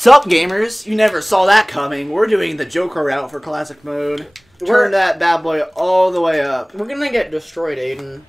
Sup, gamers? You never saw that coming. We're doing the Joker route for classic mode. Turn We're- that bad boy all the way up. We're gonna get destroyed, Aiden.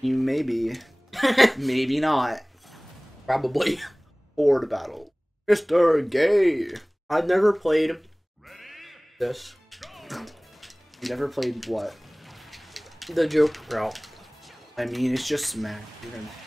You maybe, maybe not. Probably. Horde battle. Mr. Gay. I've never played this. You never played what? The Joker route. I mean, it's just Smack.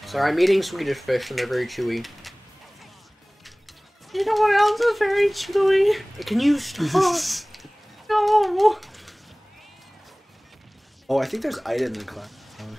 Sorry, I'm eating Swedish fish and they're very chewy. You know what else is very chewy? Can you stop? Oh, no. Oh, I think there's items in the class. Oh,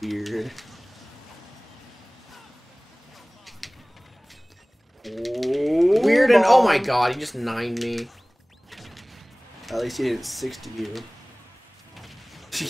weird. Oh, Weird and oh my god, he just nined me. At least he didn't 60 you.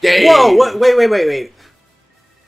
Dang. Whoa! What? Wait! Wait! Wait! Wait!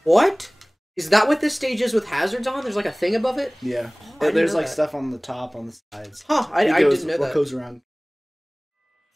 What? Is that what this stage is with hazards on? There's like a thing above it. Yeah. Oh, I There's like that. stuff on the top, on the sides. Huh? I, It I didn't know what that. goes around.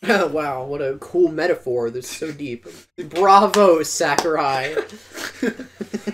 Oh, wow! What a cool metaphor. That's so deep. Bravo, Sakurai.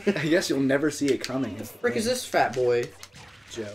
I guess you'll never see it coming. the Frick is this fat boy? Joe?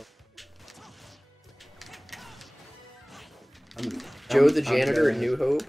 I'm, Joe I'm- the janitor Joe. New Hope.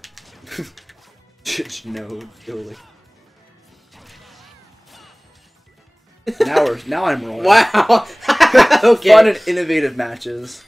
no, totally. now we're now I'm rolling. Wow. okay. Fun and innovative matches.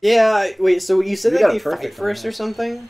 Yeah. Wait. So you said We that got a they fight perfect first or something?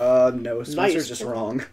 Uh, no, Spencer's Nice. just wrong.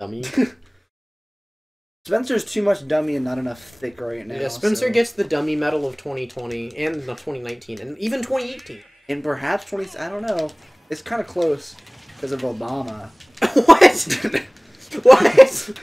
Dummy. Spencer's too much dummy and not enough thick right now. yeah. Spencer so- gets the dummy medal of 2020 and the 2019 and even 2018. and perhaps twenty. I don't know. It's kind of close because of Obama. what? what?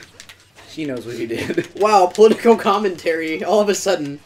he knows what he did. Wow, political commentary all of a sudden.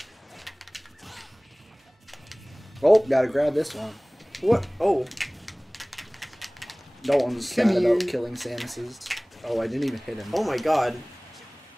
Oh, gotta grab this one. What? Oh, No one's sad about killing Samus's. Oh, I didn't even hit him. oh my god.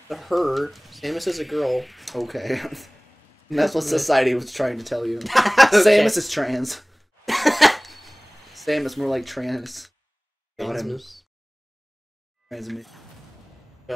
The her. Samus is a girl. Okay. That's what society was trying to tell you. Okay. Samus is trans. Samus more like trans. Got him.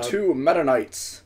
Two Meta Knights.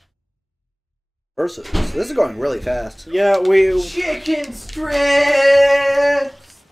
Versus. This is going really fast. Yeah, we. Chicken strips!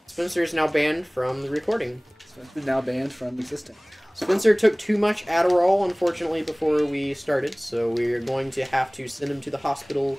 Spencer is now banned from the recording. Spencer's now banned from existing. Spencer took too much Adderall, unfortunately, before we started, so we're going to have to send him to the hospital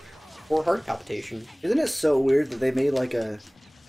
for heart palpitation. Isn't it so weird that they made like a.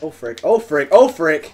Oh frick. Oh frick. Oh frick.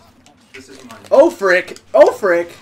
This is mine. Oh frick. Oh frick.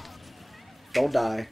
Don't die.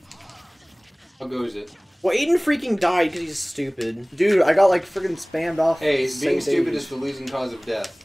How goes it? Well, Aiden freaking died because he's stupid. Dude, I got like freaking spammed off. Hey, being same stupid stage. is the losing cause of death.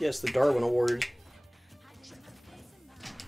Yes, the Darwin Award.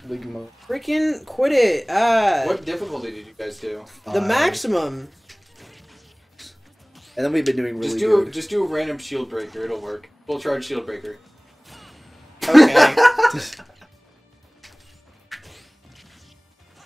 League mode. Freaking quit it! Ah, What difficulty did you guys do? the Five. maximum. And then we've been doing really Just do a good. just do a random shield breaker. It'll work. Full charge shield breaker. Okay.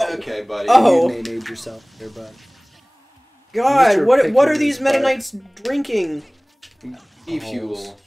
Okay, buddy. Oh. You made yourself there, bud. God, Mr. what what are these Meta but- Knights drinking? E fuel.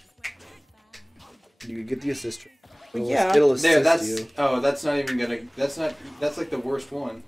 You could get the assist. It'll, yeah. it'll assist There, that's you. oh, that's not even gonna. That's not. That's like the worst one.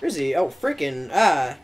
Where's he? Oh, freaking ah.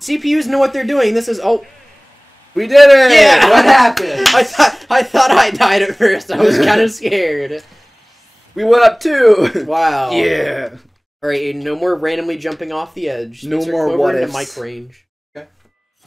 CPUs know what they're doing. This is oh. We did it! Yeah! What happened? I thought I thought I died at first. I was kind of scared. We went up two. Wow. Yeah! All right, Aiden, no more randomly jumping off the edge. No Spencer, more come over what into ifs. mic range. I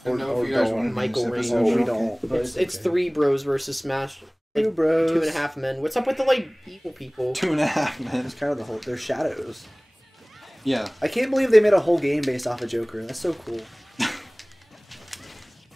don't know if you guys want to Michael Range. No, we don't. but It's it's okay. three bros versus Smash. Two bros. Two and a half men. What's up with the like evil people? Two and a half men. It's kind of the whole. They're shadows. Yeah. I can't believe they made a whole game based off of Joker. That's so cool.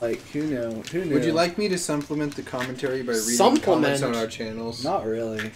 like, who knew? Who knew? Would you like me to supplement the commentary by reading Supplement? comments on our channels? Not really.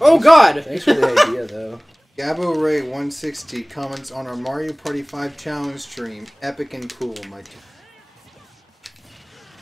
Oh God! Thanks for the idea, though. Gabo Ray 160 comments on our Mario Party 5 challenge stream. Epic and cool, my. T-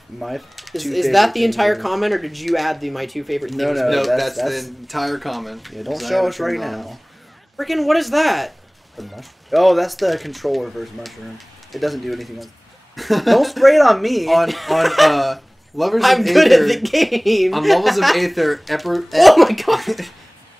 My Is, two is favorite that the things entire are- comment, or did you add the my two favorite No, things? no. no, that's- that's, that's- the entire comment. Yeah, don't show us right turned on. now. Freaking what is that? The mush- Oh, that's the controller versus mushroom. It doesn't do anything else. Don't spray it on me. on on uh lovers I'm of good Aether. at the game. on levels of Aether, epi- oh my God!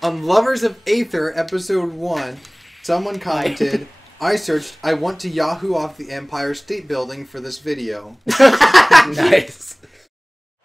On lovers of Aether episode one, someone commented. I searched. I want to Yahoo off the Empire State Building for this video. nice.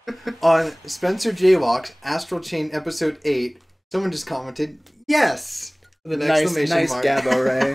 On Spencer Jaywalks, Astral Chain Episode 8, someone just commented, Yes! With an nice, exclamation nice mark. Gabo Ray.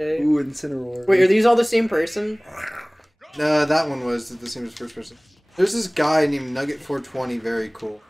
Okay. Ooh, Incineroar. Wait, are these all the same person? Uh, that one was the same as first person. There's this guy named Nugget420, very cool.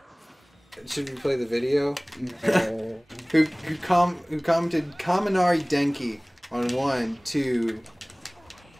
Should we play the video? No. Who who com who commented Kaminari Denki on one, two,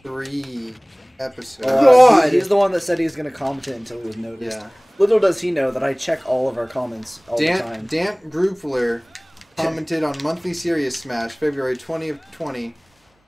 three episodes. Uh, God. he- he's the one that said he was gonna comment it until he was noticed. yeah. Little does he know that I check all of our comments all the Damp time. Damp Groupler commented on Monthly Serious Smash, February 20 of 20.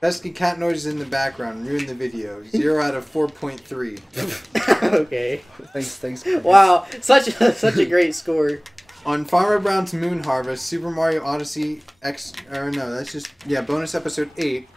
Pesky cat noises in the background ruined the video. Zero out of 4.3. okay. Thanks, thanks. Wow, such a, such a great score. On Farmer Brown's Moon Harvest, Super Mario Odyssey X, or no, that's just yeah, bonus episode eight.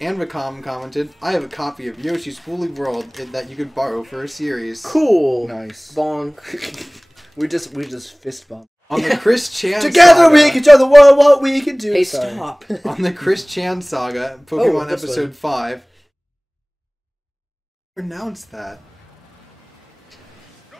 Anvicom commented, "I have a copy of Yoshi's Woolly World that you could borrow for a series." Cool. Nice. Bonk. We just we just fist bump. On the Chris Chan Together saga, we can show the world what we can do. Hey, Sorry. stop. on the Chris Chan saga, Pokemon Oh, episode one. five. Pronounce that.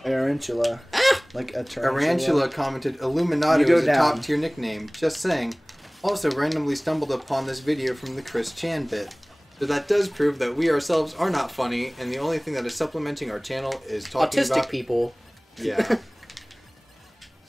Arantula. Ah! Like a tarantula. Arantula commented, Illuminati You go was a top tier nickname. Just saying. Also, randomly stumbled upon this video from the Chris Chan bit. So that does prove that we ourselves are not funny, and the only thing that is supplementing our channel is talking Autistic about people. yeah.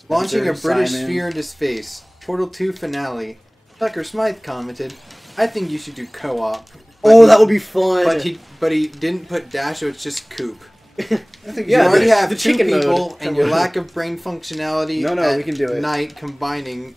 Launching a British Simon. sphere into space. Portal 2 finale. Tucker Smythe commented, I think you should do co-op. Oh, that would be fun. But he but he didn't put dash, so it's just coop. I think Yeah, you already the- have the two chicken mode. people, and your lack of brain functionality. No, no, at we can do it. Night combining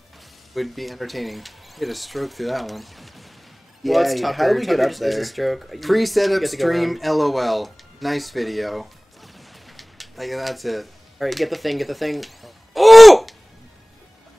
would be entertaining. Get a stroke through that one. Yeah, well, it's Tucker. how do we get up there? a stroke. You- Pre-set up get to go stream. around. LOL. Nice video. Like that's it. All right, get the thing. Get the thing. Oh!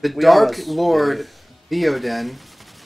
The We Dark almost Lord Theoden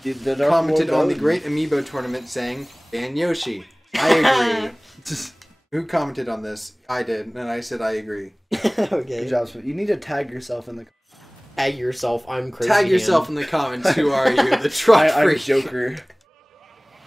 The, the Dark commented Lord on the Great Amiibo tournament saying, "Ban Yoshi." I agree. Who commented on this? I did, and I said I agree. okay. Good job. Sp- You need to tag yourself in the. Tag yourself. I'm crazy. Tag Man. yourself in the comments. Who are you? The truck I, I'm freak. Joker.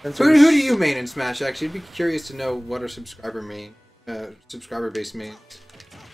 That's Who, who do you main in Smash? Actually, I'd be curious to know what our subscriber main, uh, subscriber base mains.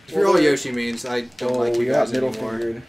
If you're Well, all Yoshi means, I don't Oh, like you got guys middle anymore. fingered.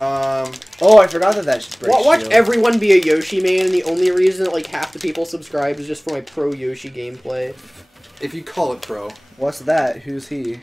Um, Oh, I forgot that that. breaks Watch shield. everyone be a Yoshi man, and the only reason that like half the people subscribe is just for my pro Yoshi gameplay. if you call it pro, What's that? Who's he?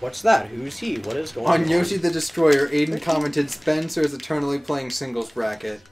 What's that? Who's he? What is going on? on Yoshi the Destroyer, Aiden commented Spencer is eternally playing singles bracket,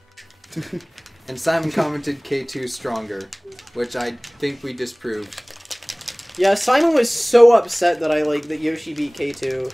and Simon commented K2 stronger, which I think we disproved. Yeah, Simon was so upset that I like that Yoshi beat K2.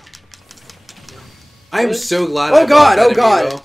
I'm so glad. Oh I God, that oh God.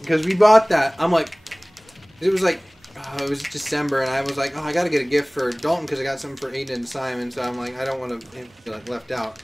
Because we bought that. I'm like, it was like, uh, it was December, and I was like, oh, I gotta get a gift for Dalton because I got something for Aiden and Simon. So I'm like, I don't want to be like left out,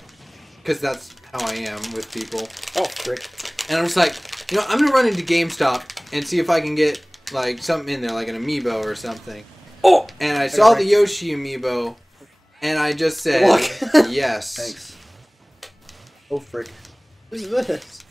because that's how I am with people. Oh frick! And I was like, you know, I'm gonna run into GameStop and see if I can get like something in there, like an amiibo or something. Oh, And I saw the Yoshi amiibo, and I just said, Look. yes. Thanks. Oh frick. who's this?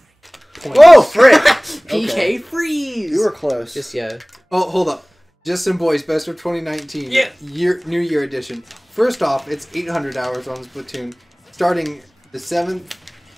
Points. Whoa, oh, frick! PK Okay. freeze. You were close. just yeah. Oh, hold up. Justin Boys, best of 2019. Yeah. Year New Year edition. First off, it's 800 hours on Splatoon, starting the 7th,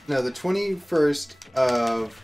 no, the 21st of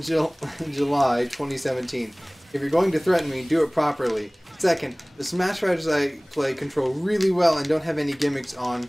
Jul- July 2017. If you're going to threaten me, do it properly. Second, the Smash fighters I play control really well and don't have any gimmicks on.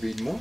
Read more?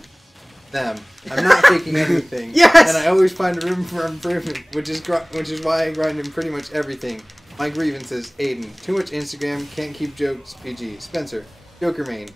Them. I'm not taking anything. Yes! And I always find room for improvement, which is gr- which is why I grind in pretty much everything. My grievances, Aiden. Too much Instagram, can't keep jokes, PG. Spencer. Joker main.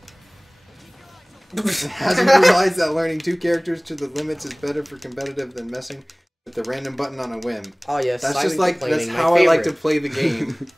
Hasn't realized that learning two characters to the limits is better for competitive than messing with the random button on a whim. Oh yes. That's just like that's complaining, my how I like to play the game.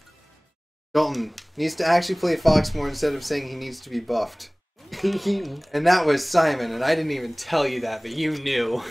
Dalton needs to actually play Fox more instead of saying he needs to be buffed. And that was Simon, and I didn't even tell you that, but you knew.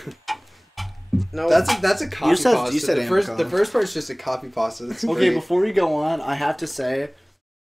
no. That's a, that's a copy you said- pasta. you said the first the Amicon. first part's just a copy pasta. That's Okay, great. before we go on, I have to say,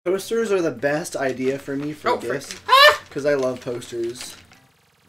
posters are the best idea for me for Oh, frick. gifts ah! because I love posters.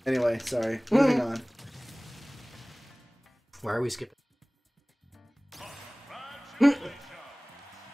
Anyway, sorry. Hmm. Moving on. Why are we skipping?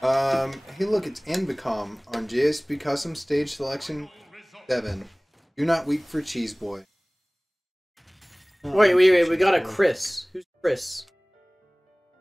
Um, hey, look, it's Anvicom on JSB Custom Stage Selection 7. Do not weep for Cheese Boy. Wait, wait, wait. We got a Chris. Who's Chris?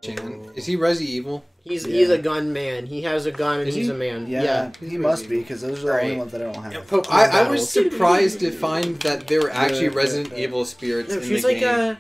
Chan. Is he Resi Evil? He's Yeah. he's a gun man. He has a gun and Is he's a man. Yeah, he's he must be because those are the Alright. only ones that I don't have. Yeah, I, I was surprised to find that there were actually Yeah, Resident yeah, yeah. Evil spirits No, in she's the like game. uh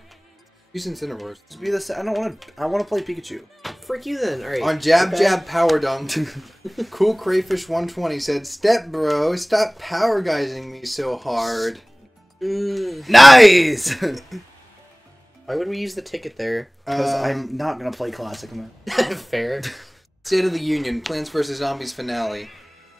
She's in Cineverse. Just be the. sa- I don't want to. I want to play Pikachu. freak you then. All right. On Jab Okay. Jab Power Dunk, Cool Crayfish 120 said, Step bro, stop power guysing me so hard. Mm, Nice. why would we use the ticket there? Because Um, I'm not gonna play classic mode. Fair. State of the Union, Plants vs. Zombies finale.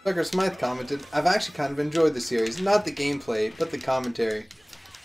Tucker Smythe commented, I've actually kind of enjoyed the series. Not the gameplay, but the commentary.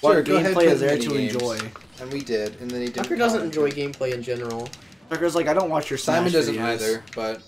What Sure, go ahead, gameplay play is the there to minigames." enjoy? And we did, and then he didn't. Tucker doesn't comment. enjoy gameplay in general. Tucker's like, I don't watch your Simon Smash doesn't videos." either, but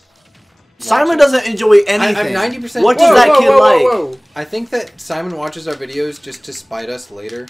Simon doesn't enjoy anything. I'm 90% What Whoa, does that whoa, kid whoa, like? whoa, whoa. I think that Simon watches our videos just to spite us later.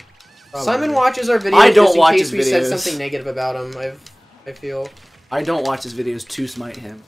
Simon watches our videos I don't just in case his we said something negative about him. I've, I feel. I don't watch his videos to smite him.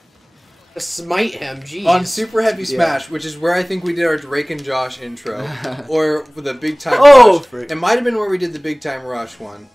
Smite him, jeez. On Super Heavy Yeah. Smash, which is where I think we did our Drake and Josh intro, or the Big Time Oh, Rush. frick. It might have been where we did the Big Time Rush one.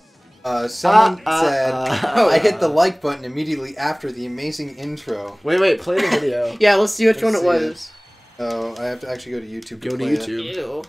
Uh, someone Uh, uh, said, uh, I hit the like button immediately after the amazing intro. Wait, wait, play the video. yeah, let's see which Let's one it see it. was. Oh, I have to actually go to YouTube. Go to play it. YouTube. Ew.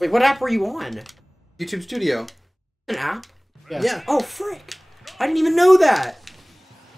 Wait, what app were you on? YouTube Studio. An app? Yeah. Oh, frick. I didn't even know that.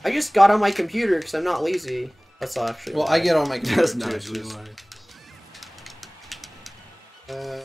I just got on my computer because I'm not lazy. That's actually. Well. I get on my computer That's not actually why. Uh,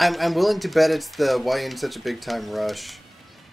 I'm I'm willing to bet it's the why in such a big time rush,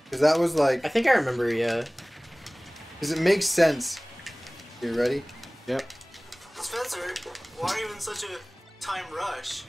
because that was like, I think I remember, yeah. because it makes sense. You ready? Yep. Spencer, why are you in such a time rush?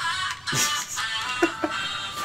and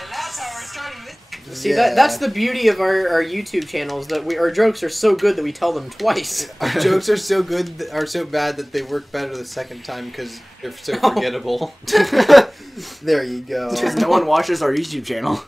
that's how we're starting this. See, that that's the beauty of our, our YouTube channels, that we our jokes are so good that we tell them twice. Our jokes are so good, are so bad that they work better the second time because they're so Oh. forgettable. there you go. Because no one watches our YouTube channel.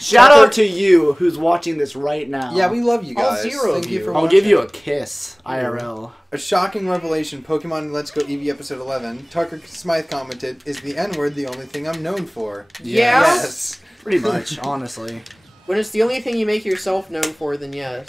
Shout out to you who's watching this right now. Yeah, we love you All guys. zero Thank of you you. for I'll watching. give you a kiss, IRL. A shocking revelation, Pokemon Let's Go Eevee Episode 11, Tucker Smythe commented, is the N-word the only thing I'm known for? Yeah? Yes. Pretty much, honestly. When it's the only thing you make yourself known for, then yes.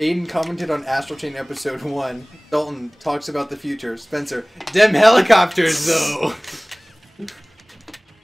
Aiden commented on Astral Chain Episode 1. Dalton talks about the future. Spencer, dem helicopters though!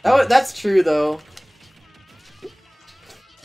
That, that's true though.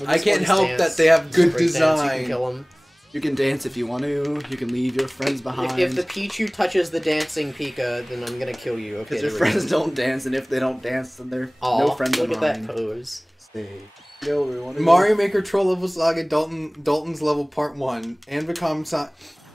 I can't help dance, that they have good break dance, you can design. kill 'em. You can dance if you want to. You can leave your friends behind. if the Pichu touches the dancing Pika, then I'm gonna kill you. Okay, Because your there we go. friends don't dance, and if they don't dance, then they're Aw, no friends look of at that pose. Stay. Yo, we wanna- Mario Maker Troll Level Saga Dalton Dalton's Level Part 1. Anvicom, so-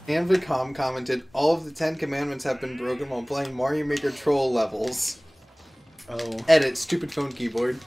Anvicom commented, all of the Ten Commandments have been broken while playing Mario Maker Troll levels. Oh. Edit, stupid phone keyboard.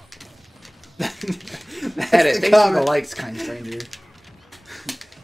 That's Edit. the Thanks for the likes, kind stranger.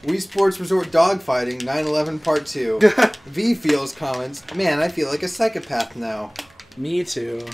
Wii Sports Resort Dogfighting 9/11 Part 2. V Feels comments, man, I feel like a psychopath now. Me too.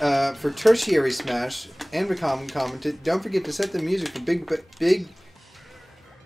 Uh, for Tertiary Smash, Anvicom commented, don't forget to set the music for Big Big.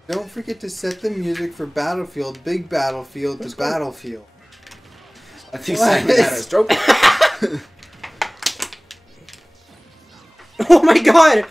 Don't forget to set the music for Battlefield, Big Battlefield, the Battlefield. I think? Simon had a stroke. Oh my god!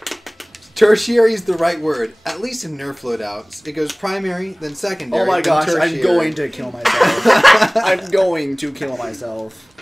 Tertiary is the right word, at least in Nerf loadouts. It goes primary, then secondary. Oh my then gosh, I'm going to kill myself. I'm going to kill myself.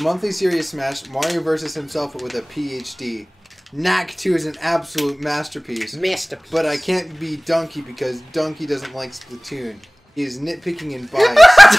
Monthly Serious Smash, Mario versus himself with a PhD. Knack 2 is an absolute masterpiece. Masterpiece. But I can't be Donkey because Donkey doesn't like Splatoon. He is nitpicking and biased.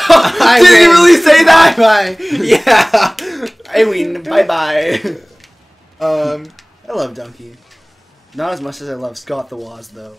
I Did he really say that? Bye. Yeah. I win. Bye bye. Um, I love Donkey. Not as much as I love Scott the Woz, though.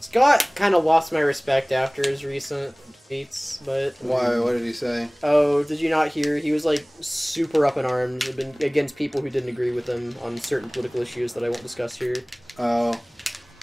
Scott kind of lost my respect after his recent defeats, but why? What did he say? oh, did you not hear? He was like super up in arms been against people who didn't agree with him on certain political issues that I won't discuss here. Oh,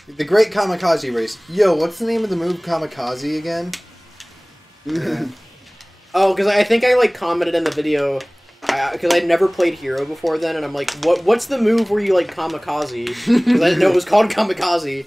the Great Kamikaze Race. Yo, what's the name of the move Kamikaze again? Yeah. Oh, because I think I like commented in the video because I'd never played Hero before then, and I'm like, what? What's the move where you like kamikaze? Because I didn't know it was called kamikaze.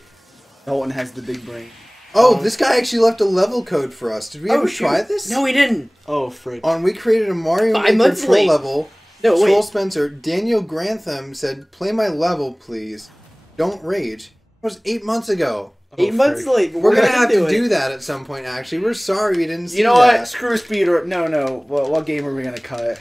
No one has the big brain. Oh, Um, this guy actually left a level code for us. Did we ever oh, shoot. try this? No, we didn't. Oh frick. On we created a Mario Five Maker months troll late. level. No, Troll wait. Spencer, Daniel Grantham said, "Play my level, please. Don't rage." It was eight months ago. Eight Oh, months frick. late. But We're, we're, gonna, have to it. do that at some point. Actually, we're sorry we didn't. See You know that. what? Screw speed or no, no. What, what game are we gonna cut?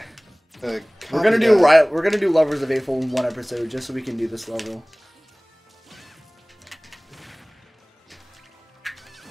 Uh, We're gonna do right. We're gonna do Lovers of April in one episode just so we can do this level.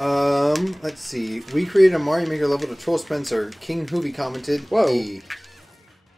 Um, let's see. We created a Mario Maker level to troll Spencer. King Hoovy commented. Whoa. E.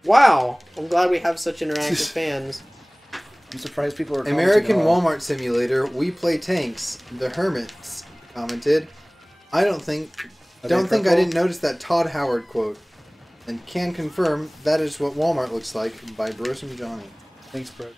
Wow. I'm glad we have such interactive fans. I'm surprised people are American commenting at all. Walmart Simulator. We play tanks. The Hermits commented. I don't think. Are don't they think I didn't notice that Todd Howard quote. And can confirm that is what Walmart looks like by Brosum Johnny. Thanks, bro.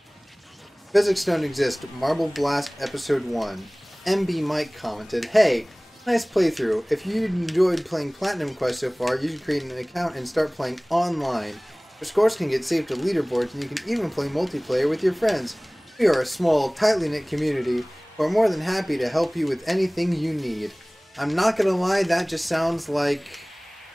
Physics don't exist. Marble Blast Episode 1. MB Mike commented, Hey, nice playthrough. If you enjoyed playing Platinum Quest so far, you should create an account and start playing online. Your scores can get saved to leaderboards and you can even play multiplayer with your friends. We are a small, tightly knit community who are more than happy to help you with anything you need. I'm not gonna lie, that just sounds like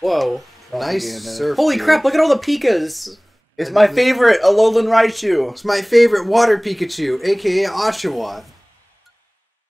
Whoa. Nice Propaganda. surf. Holy dude. crap, look at all the Pikas. It's my favorite, Alolan Raichu. It's my favorite water Pikachu, aka Oshawott.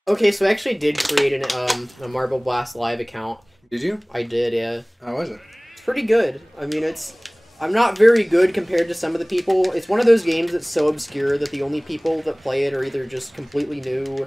Okay, so I actually did create an um a Marble Blast live account. Did you? I did, yeah. How was it? It's pretty good. I mean, it's I'm not very good compared to some of the people. It's one of those games that's so obscure that the only people that play it are either just completely new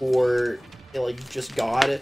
or like just god.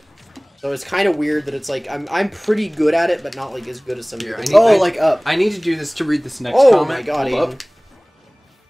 So it's kind of weird that it's like I'm I'm pretty good at it, but not like as good as some Here, people. I need- Oh, I- like up. I need to do this to read this next Oh comment. my god, Hold Aiden. up.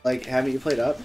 Like, haven't you played up?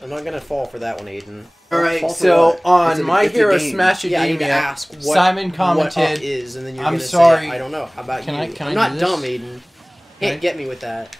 I'm not gonna fall for that one, Aiden. All right, Fall for so what? It's on a- My it's a Hero game. Smash Yeah, I need to Academia, ask what Simon what commented, up is, and then you're "I'm gonna sorry. say I don't know. How about Can you? I- can I'm I not do dumb, this? Aiden. Can I- Can't get me with that.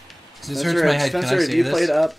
This hurts my head. Spencer, Can I have say you this? played up?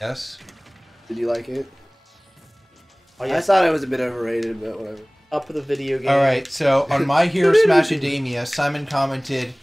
Yes. Did you like it? Oh I thought it was a bit overrated, but whatever. up with the video game. All right, so on My Hero Smash Academia, Simon commented,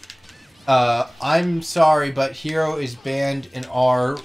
uh, "I'm sorry, but Hero is banned in our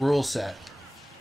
rule set,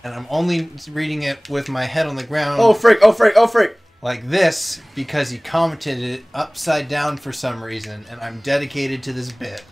and I'm only reading it with my head on the ground." Oh frick! Oh frick! Oh frick! like this because he commented it upside down for some reason, and I'm dedicated to this bit.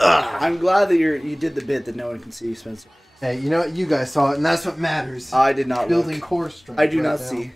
I'm glad that you're you did the bit that no one can see, Spencer. Hey, you know what? You guys saw it, and that's what matters. I did not Building look. core strength. I do right not now. see.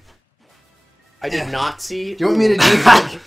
I did not see. Do you want me to do that?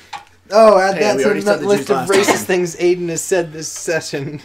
Oh, add Hey, that to the the list of racist time. things Aiden has said this session.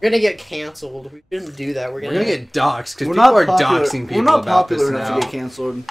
We're gonna get canceled. We shouldn't do that. We're We're gonna, gonna get doxxed because We're people not are popular. doxing people We're not about popular this enough now. to get canceled.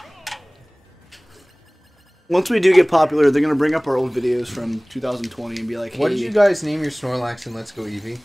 Once we do get popular, they're gonna bring up our old videos from 2020 and be like, "Hey, What did you guys name your Snorlax in Let's Go Eevee?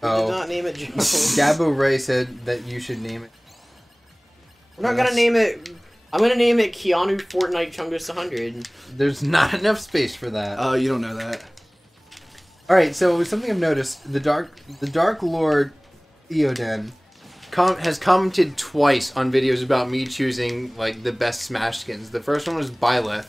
We did Oh, not name it Joe. Gabo Ray said that you should name it. We're not gonna name it. I'm gonna name it Keanu Fortnite Chungus 100. There's not enough space for that. Oh, you don't know that. All right, so something I've noticed: the dark, the Dark Lord, Theoden, com- has commented twice on videos about me choosing like the best Smash skins. The first one was Byleth,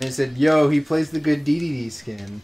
and he said, "Yo, he plays the good DDD skin."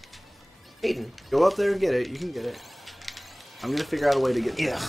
Aiden. Go up there and get it. You can get it. I'm gonna figure out a way to get Yeah.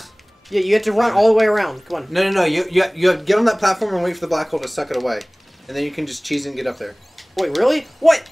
Yeah, you have to run all the way around. Come on. No, no, no. You you you get on that platform and wait for the black hole to suck it away, and then you can just cheese and get up there. Wait, really? What?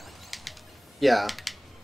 Yeah.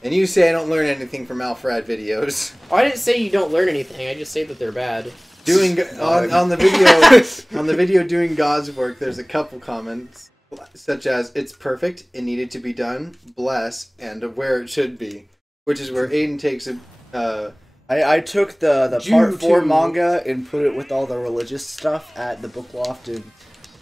And you say I don't learn anything from Alfred videos. Oh, I didn't say you don't learn anything. I just say that they're bad. Doing on, on the video on the video doing God's work. There's a couple comments such as "It's perfect. It needed to be done. Bless and of where it should be," which is where Aiden takes a. Uh, I, I took the the Due part four to- manga and put it with all the religious stuff at the book loft in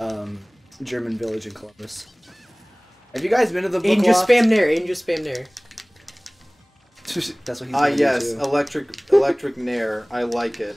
um, German village in Columbus. Have you guys been to the book Aiden, just loft? spam there. Aiden, just spam there. That's what he's ah gonna do, yes, electric electric nair. I like it.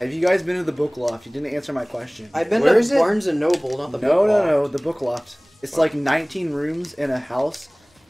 Have you guys been to the book loft? You didn't answer my question. I've been Where to is it? Barnes and Noble, not the no, book no, loft. no, the book loft. It's like 19 rooms in a house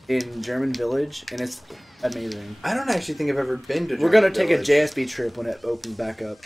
in German village, and it's amazing. I don't actually think I've ever been to. We're gonna take Village. a JSB trip when it opens back up.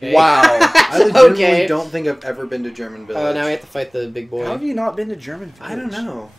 Okay. Wow. I legitimately Okay. don't think I've ever been to German Village. Oh, now we have to fight the big boy. How have you not been to German village? I don't know.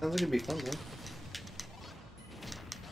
Sounds like it'd be fun though.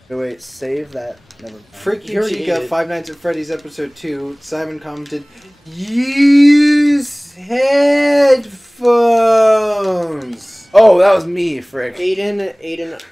Wait, wait, save that. Never mind. Freaky You already ate Chica, it. Five Nights at Freddy's episode two. Simon commented, "Use headphones." Oh, that was me, frick. Aiden, Aiden,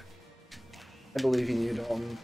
I believe in you, Dalton.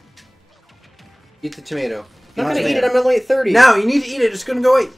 Eat the tomato. I'm not gonna eat it. I'm at late thirty. Now you need to eat it. It's gonna go away.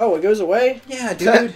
Oh, it goes away. Yeah, dude.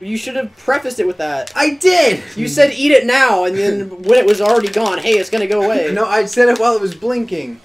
You should have prefaced it with that. I did. You said eat it now, and then when it was already gone, hey, it's gonna go away. No, I said it while it was blinking.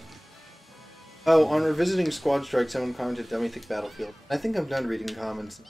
Oh, on revisiting Squad Strike, someone commented Dummy Thick Battlefield. I think I'm done reading comments.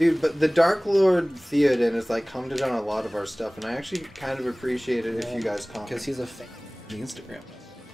Dude, but the Dark Lord Theoden has like commented on a lot of our stuff, and I actually kind of appreciate it if you guys comment. Because he's a fan of the Instagram.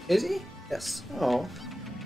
Is he? Yes. Oh.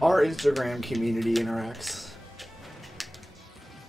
Our Instagram community interacts.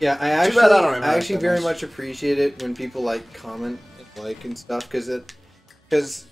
Yeah, I actually, I I actually very much. much appreciate it when people like comment and like and stuff because it, because,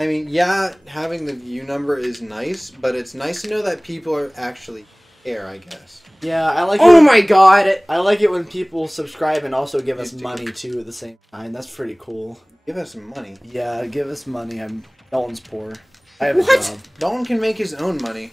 I mean, yeah, having the view number is nice, but it's nice to know that people are actually care. I guess. Yeah, I like. Oh it. my god! I like it when people subscribe and also give us money too at the same time. That's pretty cool. Give us some money. Yeah, give us money. I'm Dalton's poor. I have What? a job. Dalton can make his own money.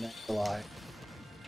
Not to lie.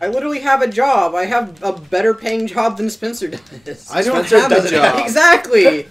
I literally have a job. I have a better paying job than Spencer does. I don't Spencer have a doesn't job. have- exactly.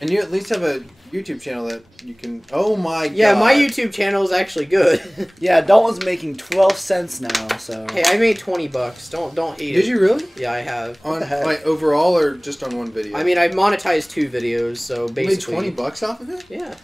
And you at least have a YouTube channel that you can. Oh my Yeah, god. Yeah, my YouTube channel is actually good. Yeah, Dalton's making twelve cents now. So hey, I made twenty bucks. Don't don't hate Did it. you really? Yeah, I have. On the heck? like overall or just on one video? I mean, I've monetized two videos, so you basically. made twenty bucks off of it. Yeah,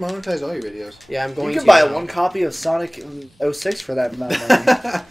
Monetize all your videos. yeah, I'm going to. you can to. buy now. one copy of Sonic 06 for that amount of money.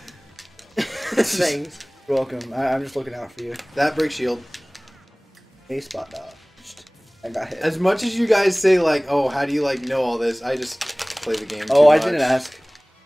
Thanks. You're welcome. I, I'm just looking out for you. that break shield. A spot dodged. I got hit. As much as you guys say like, oh, how do you like know all this? I just play the game. oh, I much. didn't ask.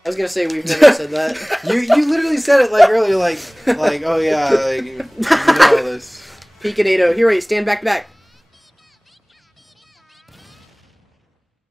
I was gonna say we've never said that. You you literally said it like earlier, like like oh yeah, like you know all this. Peekinato. Here, wait, stand back to back.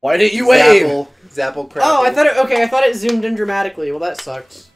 Why didn't you wave? Zapple, Zapple crap. Oh, I thought it. Okay, I thought it zoomed in dramatically. Well, that sucked.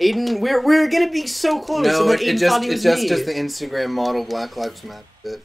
Aiden, we're we're gonna be so close. No, it, then it just thought he it was just me. does the Instagram model Black Lives Matter bit.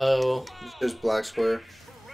Oh. It's just black square.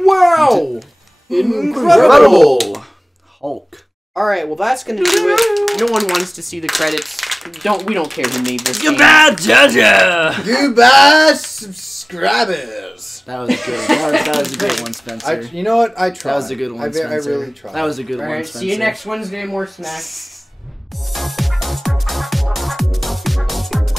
Wow! Incredible! Hulk. All right, well that's gonna do it. No one wants to see the credits. Don't we don't care who made this. game. Jaja! Goodbye, subscribers. That was good. That was, that was a good one, Spencer. I, you know what? I tried. that was a good one, I, ve- I really tried. That was a good All one, right, Spencer. see you next Wednesday. More snacks.